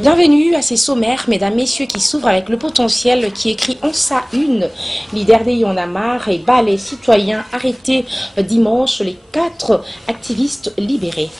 Bienvenue à ces sommaires, mesdames, messieurs, qui s'ouvrent avec le potentiel qui écrit en sa une. Leader des Yonamar et bas citoyens arrêtés dimanche, les quatre activistes libérés.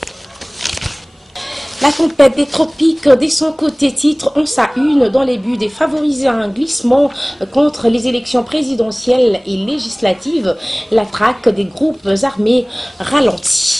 La tempête des tropiques, dès son côté titre, en sa une dans les buts des favoriser un glissement contre les élections présidentielles et législatives. La traque des groupes armés ralentit.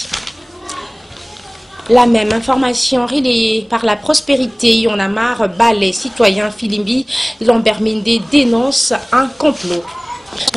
La même information relayée par la prospérité, on a marre, citoyen Filimbi, Lambert Mende dénonce un complot.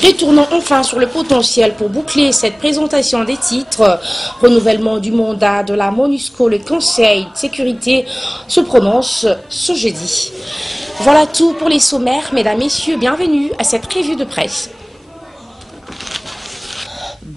Retournons enfin sur le potentiel pour boucler cette présentation des titres. Renouvellement du mandat de la MONUSCO, le Conseil de sécurité se prononce ce jeudi. Voilà tout pour les sommaires. Mesdames, Messieurs, bienvenue à cette revue de presse.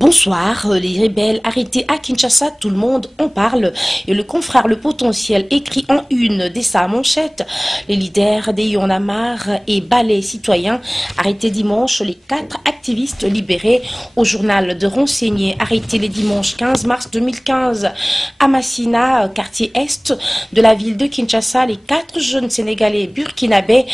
Bonsoir, les rebelles arrêtés à Kinshasa, tout le monde en parle. Et le confrère Le Potentiel écrit en une dès sa manchette. Les leaders des Yonamar et Ballet Citoyens arrêtés dimanche, les quatre activistes libérés au journal de renseigner arrêtés les dimanches 15 mars 2015 à Massina, quartier est de la ville de Kinshasa. Les quatre jeunes Sénégalais burkinabés,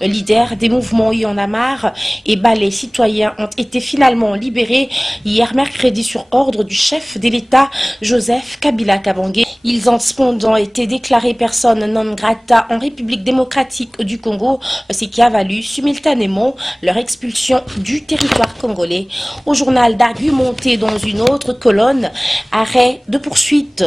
leaders des mouvements Yonamar et Ballet Citoyens ont été finalement libérés hier mercredi crédit sur ordre du chef de l'État, Joseph Kabila Kabangé. Ils ont cependant été déclarés personnes non grata en République démocratique du Congo, ce qui a valu simultanément leur expulsion du territoire congolais. Au journal d'argumenter dans une autre colonne, arrêt de poursuite.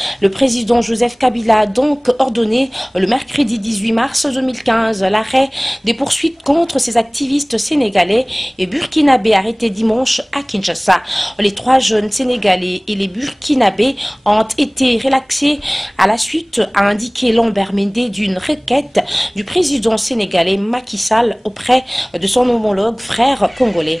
Le président Joseph Kabila a donc ordonné le mercredi 18 mars 2015 l'arrêt des poursuites contre ces activistes sénégalais et burkinabés arrêtés dimanche à Kinshasa. Les trois jeunes Sénégalais et les Burkinabés ont été relaxés à la suite, a indiqué Lambert Mendé d'une requête du président sénégalais Macky Sall auprès de son homologue frère congolais.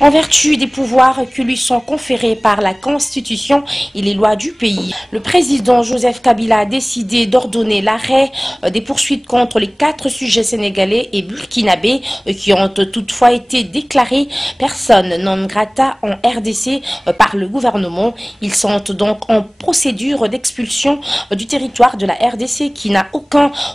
En vertu des pouvoirs qui lui sont conférés par la Constitution et les lois du pays, le président Joseph Kabila a décidé d'ordonner l'arrêt des poursuites contre les quatre sujets sénégalais et burkinabés qui ont toutefois été déclarés personnes non grata en RDC euh, par le gouvernement. Ils sont donc en procédure d'expulsion euh, du territoire de la RDC qui n'a aucun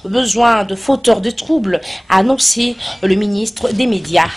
besoin de fauteurs de troubles, a annoncé le ministre des Médias.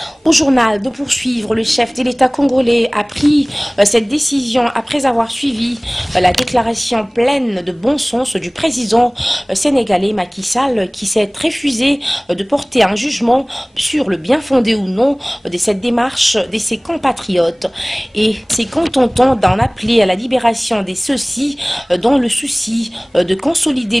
Au journal de poursuivre, le chef de l'État congolais a pris euh, cette décision après avoir suivi la déclaration pleine de bon sens du président sénégalais Macky Sall qui s'est refusé de porter un jugement sur le bien fondé ou non de cette démarche de ses compatriotes. Et c'est contentant d'en appeler à la libération des ceux-ci euh, dans le souci euh, de consolider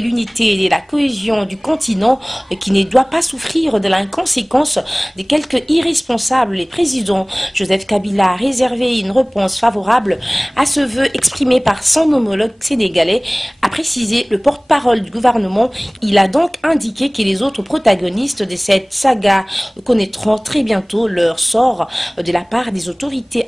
l'unité et la cohésion du continent euh, qui ne doit pas souffrir de l'inconséquence des quelques irresponsables. Les présidents Joseph Kabila a réservé une réponse favorable à ce vœu exprimé par son homologue sénégalais, précisé le porte-parole du gouvernement. Il a donc indiqué que les autres protagonistes de cette saga connaîtront très bientôt leur sort de la part des autorités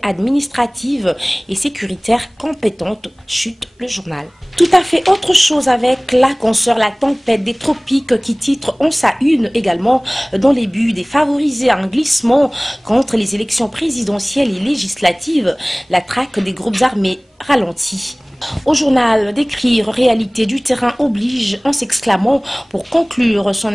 administratives et sécuritaire compétente, chute le journal. Tout à fait autre chose avec la consoeur La Tempête des Tropiques qui titre On sa une également dans les buts des favoriser un glissement contre les élections présidentielles et législatives, la traque des groupes armés ralentit. Au journal d'écrire réalité du terrain oblige en s'exclamant pour conclure son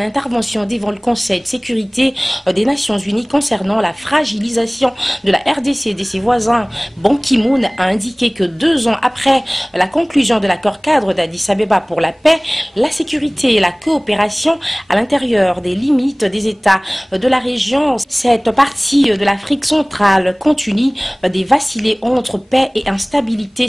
intervention devant le Conseil de sécurité des Nations Unies concernant la fragilisation de la RDC et de ses voisins. Ban Ki-moon a indiqué que deux ans après la conclusion de l'accord cadre d'Addis Abeba pour la paix, la sécurité et la coopération à l'intérieur des limites des États de la région, cette partie de l'Afrique centrale continue de vaciller entre paix et instabilité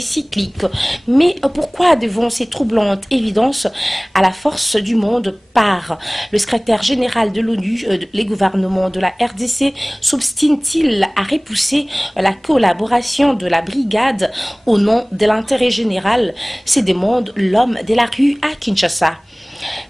cyclique. Mais pourquoi devant ces troublantes évidences à la force du monde par? Le secrétaire général de l'ONU, euh, les gouvernements de la RDC s'obstinent-ils à repousser la collaboration de la brigade au nom de l'intérêt général? Se demande l'homme de la rue à Kinshasa.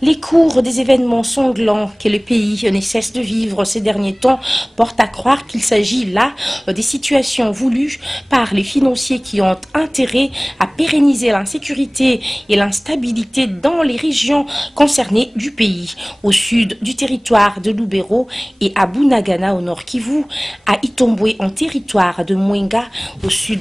Les cours des événements sanglants que le pays ne cesse de vivre ces derniers temps portent à croire qu'il s'agit là des situations voulues par les financiers qui ont intérêt à pérenniser l'insécurité et l'instabilité dans les régions concernées du pays, au sud du territoire de Lubero et à Bunagana au nord Kivu, à Itombwe en territoire de Mwenga au sud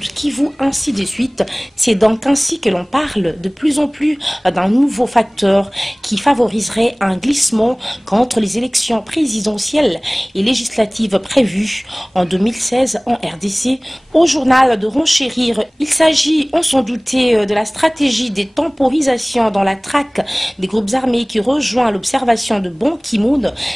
Kivu, ainsi de suite. C'est donc ainsi que l'on parle de plus en plus d'un nouveau facteur qui favoriserait un glissement contre les élections présidentielles et législatives prévues en 2016 en RDC. Au journal de Ronchérir, il s'agit, on s'en doutait, de la stratégie des temporisations dans la traque des groupes armés qui rejoint l'observation de Ban Ki-moon,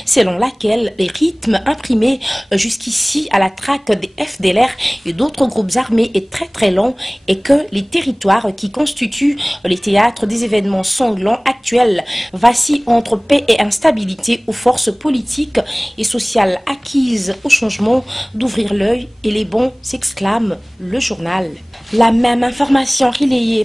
selon laquelle les rythmes imprimés jusqu'ici à la traque des FDLR et d'autres groupes armés est très très long et que les territoires qui constituent les théâtres des événements sanglants actuels vacillent entre paix et instabilité aux forces politiques et sociales acquises au changement d'ouvrir l'œil et les bons s'exclame le journal. La même information relayée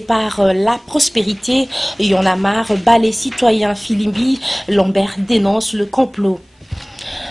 par La Prospérité, y en a marre, balai citoyen Philimbi, Lambert dénonce le complot.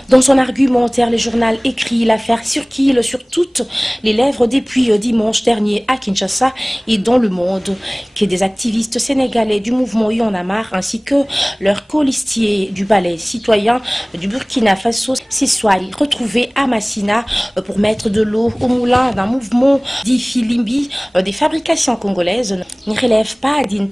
Dans son argumentaire, le journal écrit l'affaire circule sur toutes les lèvres depuis dimanche dernier à Kinshasa et dans le monde, que des activistes sénégalais du mouvement Yonamar ainsi que leurs colistiers du ballet citoyen du Burkina Faso s'y soient retrouvés à Massina pour mettre de l'eau au moulin d'un mouvement dit Filimbi des fabrications congolaises. Ne relève pas d'une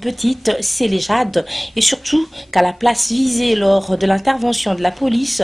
petite céléjade et surtout qu'à la place visée lors de l'intervention de la police,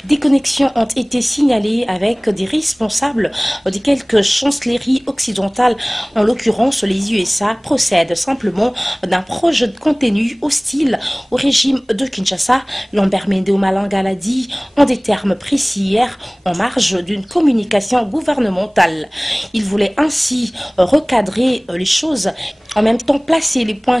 des connexions ont été signalées avec des responsables de quelques chancelleries occidentales, en l'occurrence les USA, procèdent simplement d'un projet de contenu hostile au régime de Kinshasa. Lambert Mendeo Malanga l'a dit en des termes précis hier, en marge d'une communication gouvernementale. Il voulait ainsi recadrer les choses en même temps placer les points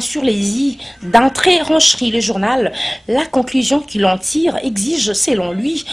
sur les i d'entrée rancherie le journal, la conclusion qu'il en tire exige, selon lui,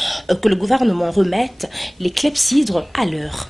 que le gouvernement remette les clepsydres à l'heure.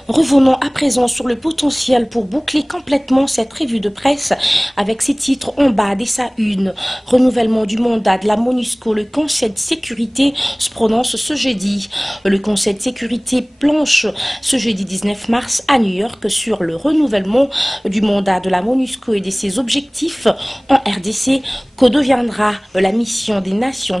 Revenons à présent sur le potentiel pour boucler complètement cette revue de presse avec ses titres en bas dès sa une. Renouvellement du mandat de la MONUSCO, le Conseil de sécurité se prononce ce jeudi. Le Conseil de sécurité planche ce jeudi 19 mars à New York sur le renouvellement du mandat de la MONUSCO et de ses objectifs en RDC que deviendra la mission des Nations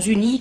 Unies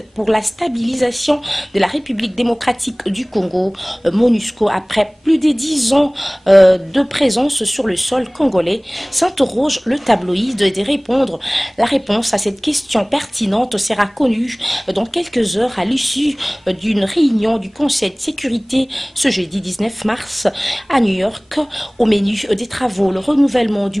pour la stabilisation de la République démocratique du Congo? MONUSCO après plus de dix ans euh, de présence sur le sol congolais, s'interroge le tabloïd de répondre. La réponse à cette question pertinente sera connue dans quelques heures à l'issue d'une réunion du Conseil de sécurité ce jeudi 19 mars à New York. Au menu des travaux, le renouvellement du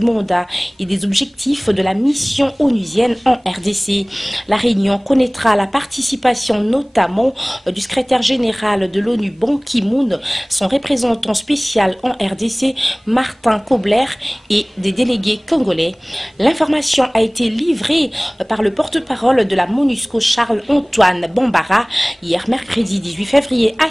mandat et des objectifs de la mission onusienne en RDC. La réunion connaîtra la participation notamment du secrétaire général de l'ONU Ban Ki-moon, son représentant spécial en RDC, Martin Kobler, et des délégués congolais. L'information a été livrée par le porte-parole de la MONUSCO, Charles-Antoine Bambara, hier mercredi 18 février à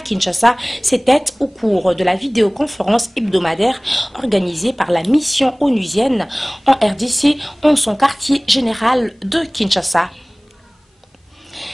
Kinshasa. C'était au cours de la vidéoconférence hebdomadaire organisée par la mission onusienne en RDC en son quartier général de Kinshasa.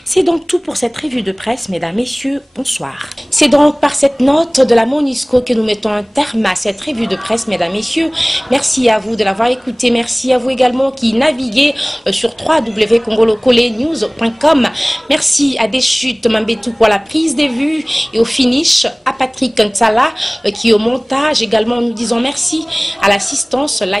C'est donc tout pour cette revue de presse, mesdames, messieurs, bonsoir. C'est donc par cette note de la MONUSCO que nous mettons un terme à cette revue de presse, mesdames, messieurs. Merci à vous de l'avoir écouté. Merci à vous également qui naviguez euh, sur www.congolocolenews.com. Merci à Deschutes Mambetou pour la prise des vues et au finish à Patrick Nsala euh, qui au montage également nous disons merci à l'assistance. Là,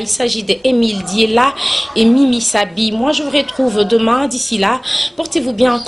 il s'agit d'Emile Diela et Mimi Sabi. Moi, je vous retrouve demain. D'ici là, portez-vous bien en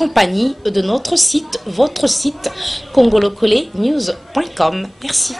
de notre site, votre site, congolocolenews.com. Merci.